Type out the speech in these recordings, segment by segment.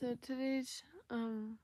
so today's um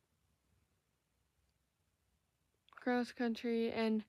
cross country and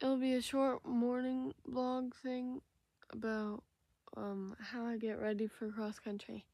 it'll be a short morning vlog thing about um how I get ready for cross country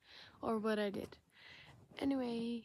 or what I did. Anyway,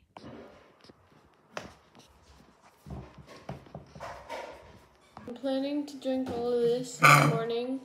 I'm planning to drink all of this this morning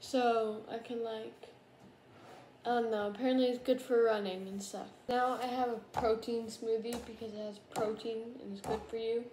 so I can like Um, I don't know, apparently it's good for running and stuff. Now I have a protein smoothie because it has protein and it's good for you.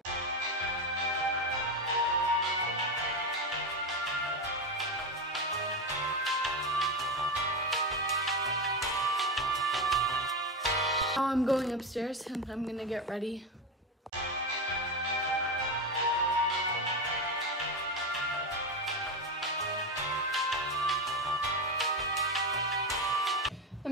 Now I'm going upstairs and I'm gonna get ready.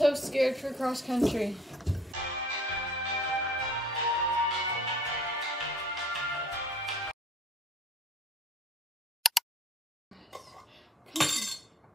So scared for cross country.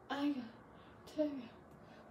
I got to go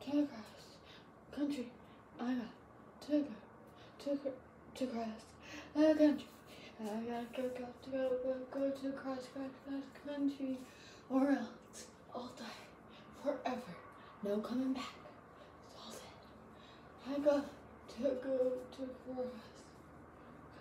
to cross country. I got to go to to cross the country. I got to go to go go go to cross cross country, or else I'll die forever. No coming back. I got to go to cross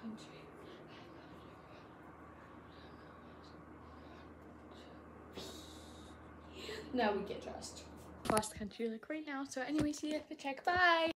country. Now we get dressed. Cross country like right now. So anyway, see you at the check. Bye.